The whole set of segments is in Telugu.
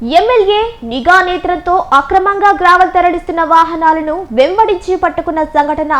ఎమ్మెల్యే నిఘా నేత్రంతో అక్రమంగా గ్రావల్ తరలిస్తున్న వాహనాలను వెంబడించి పట్టుకున్న సంఘటన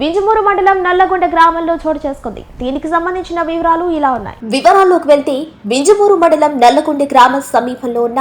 వింజమూరు మండలం నల్లగొండ గ్రామంలో చోటు చేసుకుంది. దీనికి సంబంధించిన వివరాలు ఇలా ఉన్నాయి. వివరాల్లోకి వెళ్తే వింజమూరు మండలం నల్లగొండ గ్రామం సమీపంలో ఉన్న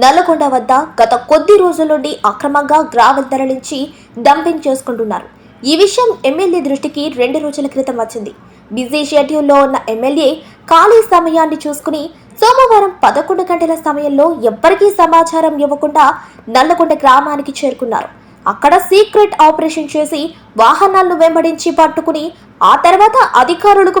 నల్లగొండ వద్ద గత కొద్ది రోజుల నుండి అక్రమంగా గ్రావెల్ తరలించి డంపింగ్ చేసుకుంటున్నారు. ఈ విషయం ఎమ్మెల్యే దృష్టికి రెండు రోజుల క్రితం వచ్చింది. బిజీ షెడ్యూల్లో ఉన్న ఎమ్మెల్యే ఖాళీ సమయాన్ని చూసుకుని సోమవారం పదకొండు గంటల సమయంలో ఎవ్వరికీ సమాచారం ఇవ్వకుండా నల్లకొండ గ్రామానికి చేరుకున్నారు. అక్కడ సీక్రెట్ ఆపరేషన్ చేసి వాహనాలను వెంబడించి పట్టుకుని ఆ తర్వాత అధికారులకు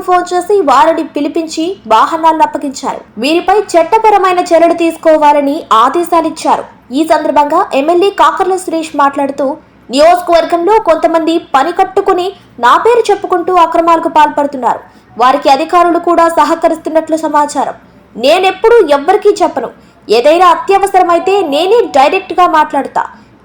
ఫోన్ చేసి వారిని పిలిపించి వాహనాలను అప్పగించారు. వీరిపై చట్టపరమైన చర్యలు తీసుకోవాలని ఆదేశాలిచ్చారు ఈ సందర్భంగా ఎమ్మెల్యే కాకర్ల సురేష్ మాట్లాడుతూ నియోజకవర్గంలో కొంతమంది పని కట్టుకుని నా పేరు చెప్పుకుంటూ అక్రమాలకు పాల్పడుతున్నారు. వారికి అధికారులు కూడా సహకరిస్తున్నట్లు సమాచారం. నేనెప్పుడు ఎవ్వరికీ చెప్పను. ఏదైనా అత్యవసరమైతే నేనే డైరెక్ట్గా మాట్లాడతా.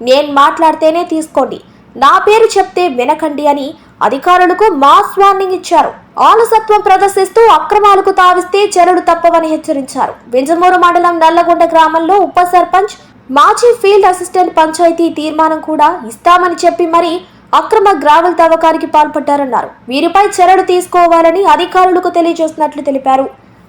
నేను మాట్లాడితేనే తీసుకోండి. నా పేరు చెప్తే వినకండి అని అధికారులకు మాస్ వార్నింగ్ ఇచ్చారు. ఆలసత్వం ప్రదర్శిస్తూ అక్రమాలకు తావిస్తే చర్యలు తప్పవని హెచ్చరించారు. వింజమూరు మండలం నల్లగొండ గ్రామంలో ఉప సర్పంచ్ మాజీ ఫీల్డ్ అసిస్టెంట్ పంచాయతీ తీర్మానం కూడా ఇస్తామని చెప్పి మరీ అక్రమ గ్రావెల్ తవ్వకానికి పాల్పడ్డారన్నారు. వీరిపై చర్యలు తీసుకోవాలని అధికారులకు తెలియజేస్తున్నట్లు తెలిపారు.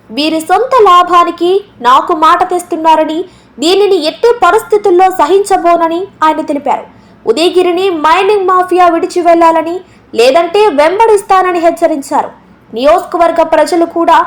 వీరి సొంత లాభానికి నాకు మాట తెస్తున్నారని దీనిని ఎట్టి పరిస్థితుల్లో సహించబోనని ఆయన తెలిపారు. ఉదయగిరిని మైనింగ్ మాఫియా విడిచి వెళ్ళాలని లేదంటే వెంబడిస్తానని హెచ్చరించారు. నియోజకవర్గ ప్రజలు కూడా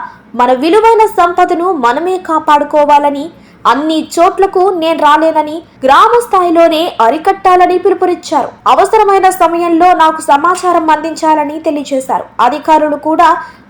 మన విలువైన సంపదను మనమే కాపాడుకోవాలని అన్ని చోట్లకు నేను రాలేనని గ్రామ స్థాయిలోనే అరికట్టాలని పిలుపునిచ్చారు. అవసరమైన సమయంలో నాకు సమాచారం అందించాలని తెలియజేశారు. అధికారులు కూడా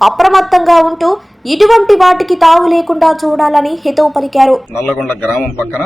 అప్రమత్తంగా ఉంటూ ఇటువంటి వాటికి తావు లేకుండా చూడాలని హితవు పలికారు. నల్లగొండ గ్రామం పక్కన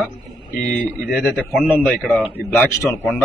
ఈ ఇదేదైతే కొండ ఉందో ఇక్కడ ఈ బ్లాక్ స్టోన్ కొండ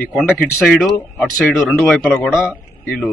ఈ కొండకి ఇటు సైడు అటు సైడు రెండు వైపులా కూడా వీళ్ళు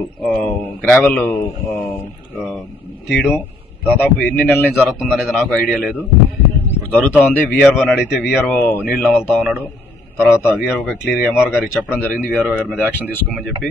గ్రావెల్ తీయడం దాదాపు ఎన్ని నెలలు జరుగుతుంది అనేది నాకు ఐడియా లేదు. జరుగుతూ ఉంది వీఆర్ఓ అడిగితే వీఆర్ఓ నీళ్ళు నవలుతా ఉన్నాడు. తర్వాత వీఆర్ఓకి క్లియర్ ఎంఆర్ గారికి చెప్పడం జరిగింది. వీఆర్ఓ గారి మీద యాక్షన్ తీసుకోమని చెప్పి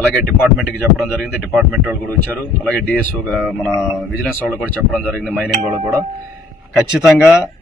అలాగే డిపార్ట్మెంట్కి చెప్పడం జరిగింది. డిపార్ట్మెంట్ వాళ్ళు కూడా వచ్చారు. అలాగే డిఎస్ఓ మన విజిలెన్స్ వాళ్ళు కూడా చెప్పడం జరిగింది. మైనింగ్ వాళ్ళు కూడా. ఖచ్చితంగా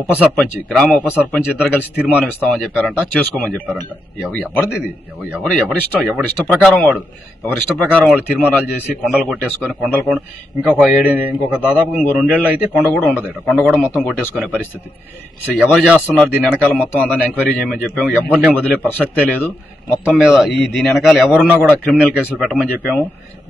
ఉప సర్పంచ్ గ్రామ ఉప సర్పంచ్ ఇద్దరు కలిసి తీర్మానం ఇస్తామని చెప్పారంట చేసుకోమని చెప్పారంట. ఎవరు ఎవరిది ఇది? ఎవరు ఎవరిష్టం ఎవరి ఇష్ట ప్రకారం వాడు. ఎవరి ఇష్ట ప్రకారం వాళ్ళు తీర్మానాలు చేసి కొండలు కొట్టేసుకొని కొండలు కొండ ఇంకొక ఏడు ఇంకొక దాదాపు ఇంకో రెండేళ్ళు అయితే కొండ కూడా ఉండదు ఇక్కడ కొండ కూడా మొత్తం కొట్టేసుకునే పరిస్థితి. సో ఎవరు చేస్తున్నారు? దీని వెనకాల మొత్తం అందరిని ఎంక్వైరీ చేయమని చెప్పాము. ఎవరిని వదిలే ప్రసక్తే లేదు. మొత్తం మీద ఈ దీని వెనకాల ఎవరున్నా కూడా క్రిమినల్ కేసులు పెట్టమని చెప్పాము.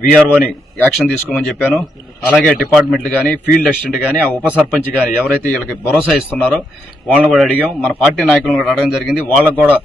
వీఆర్ఓని యాక్షన్ తీసుకోమని చెప్పాను. అలాగే డిపార్ట్మెంట్లు కానీ ఫీల్డ్ అసిస్టెంట్ కానీ ఆ ఉప సర్పంచ్ కానీ ఎవరైతే వీళ్ళకి భరోసా ఇస్తున్నారు. వాళ్ళని కూడా అడిగాం. మన పార్టీ నాయకులను కూడా అడగడం జరిగింది. వాళ్ళకు కూడా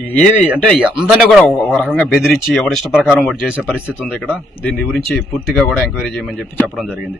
ఏవి అంటే అందరినీ కూడా ఒక రకంగా బెదిరించి ఎవరిష్ట ప్రకారం వాడు చేసే పరిస్థితి ఉంది ఇక్కడ. దీని గురించి పూర్తిగా కూడా ఎంక్వైరీ చేయమని చెప్పి చెప్పడం జరిగింది.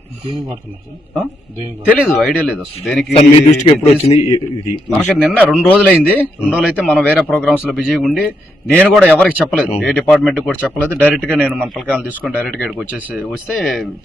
తెలీదు ఐడియా లేదు అసలు. దేనికి సార్ మీ దృష్టికి ఎప్పుడు వచ్చింది? ఇ- ఇది మనకి నిన్న రెండు రోజులైంది. రెండు రోజులు అయితే మనం వేరే ప్రోగ్రామ్స్లో బిజీగా ఉండి నేను కూడా ఎవరికి చెప్పలేదు. ఏ డిపార్ట్మెంట్ కూడా చెప్పలేదు. డైరెక్ట్గా నేను మన పలకాలు తీసుకొని డైరెక్ట్గా ఇక్కడికి వచ్చేసి వస్తే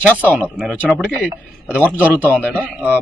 చేస్తా ఉన్నారు. నేను వచ్చినప్పటికి అది వర్క్ జరుగుతూ ఉంది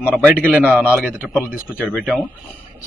మన బయటికి వెళ్ళిన నాలుగైదు ట్రిప్పర్లు తీసుకొచ్చాడు పెట్టాము.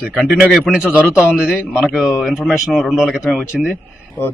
సో ఇది కంటిన్యూగా ఎప్పటి నుంచో జరుగుతూ ఉంది ఇది. మనకు ఇన్ఫర్మేషన్ రెండు రోజుల క్రితమే వచ్చింది.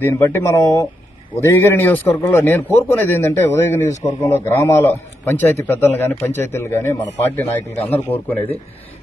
దీన్ని బట్టి మనం ఉదయగిరి నియోజకవర్గంలో నేను కోరుకునేది ఏంటంటే ఉదయగిరి నియోజకవర్గంలో గ్రామాల పంచాయతీ పెద్దలు కానీ పంచాయతీలు కానీ మన పార్టీ నాయకులు అందరూ కోరుకునేది.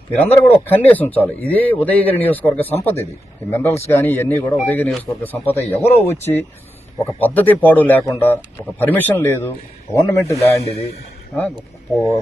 మీరందరూ కూడా ఒక కన్నేసి ఉంచాలి. ఇది ఉదయగిరి నియోజకవర్గ సంపద ఇది. ఈ మినరల్స్ కానీ ఇవన్నీ కూడా ఉదయగిరి నియోజకవర్గ సంపద. ఎవరో వచ్చి ఒక పద్ధతి పాడు లేకుండా ఒక పర్మిషన్ లేదు గవర్నమెంట్ ల్యాండ్ ఇది.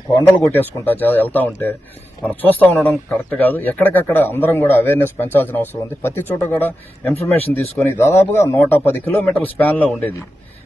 కొండలు కొట్టేసుకుంటా వెళ్తా ఉంటే మనం చూస్తా ఉండడం కరెక్ట్ కాదు. ఎక్కడికక్కడ అందరం కూడా అవేర్నెస్ పెంచాల్సిన అవసరం ఉంది. ప్రతి చోట కూడా ఇన్ఫర్మేషన్ తీసుకొని దాదాపుగా నూట పది కిలోమీటర్ల స్పాన్లో ఉండేది.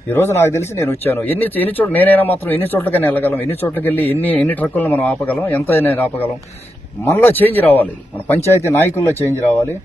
ఈ రోజు నాకు తెలిసి నేను వచ్చాను. ఎన్ని ఎన్ని చోట్ల నేనైనా మాత్రం ఎన్ని చోట్లకైనా వెళ్ళగలం. ఎన్ని చోట్లకి వెళ్ళి ఎన్ని ఎన్ని ట్రక్కులను మనం ఆపగలం ఎంత నేను ఆపగలం. మనలో చేంజ్ రావాలి. మన పంచాయతీ నాయకుల్లో చేంజ్ రావాలి.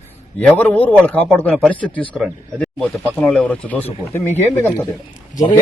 ఎవరి ఊరు వాళ్ళు కాపాడుకునే పరిస్థితి తీసుకురండి. అదే పోతే పక్కన వాళ్ళు ఎవరు వచ్చి దోసుకుపోతే మీకు ఏం మిగులుతుంది?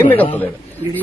ఏం మిగులుతుంది?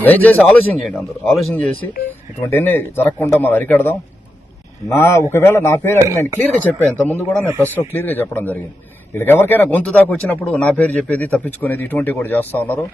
దయచేసి ఆలోచన చేయండి అందరూ. ఆలోచన చేసి ఇటువంటివన్నీ జరగకుండా మనం అరికడదాం. నా ఒకవేళ నా పేరు అడిగి నేను క్లియర్గా చెప్పాను ఇంత ముందు కూడా నేను ప్రెస్లో క్లియర్గా చెప్పడం జరిగింది. వీళ్ళకి ఎవరికైనా గొంతు దాకా వచ్చినప్పుడు నా పేరు చెప్పేది తప్పించుకునేది ఇటువంటివి కూడా చేస్తా ఉన్నారు.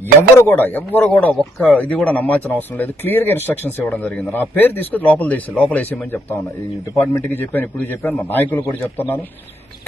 ఎవరు కూడా ఎవరు కూడా ఒక్క ఇది కూడా నమ్మాల్సిన అవసరం లేదు. క్లియర్గా ఇన్స్ట్రక్షన్స్ ఇవ్వడం జరిగింది. నా పేరు తీసుకుని లోపల తీసి లోపల వేసేయమని చెప్తా ఉన్నా. ఈ డిపార్ట్మెంట్కి చెప్పాను ఇప్పుడు చెప్పాను మా నాయకులు కూడా చెప్తున్నాను.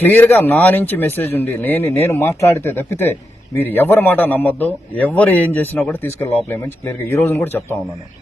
క్లియర్గా నా నుంచి మెసేజ్ ఉండి నేను నేను మాట్లాడితే తప్పితే మీరు ఎవరి మాట నమ్మొద్దు ఎవరు ఏం చేసినా కూడా తీసుకెళ్ళి లోపల ఏమని క్లియర్గా ఈ రోజున కూడా చెప్తా ఉన్నాను.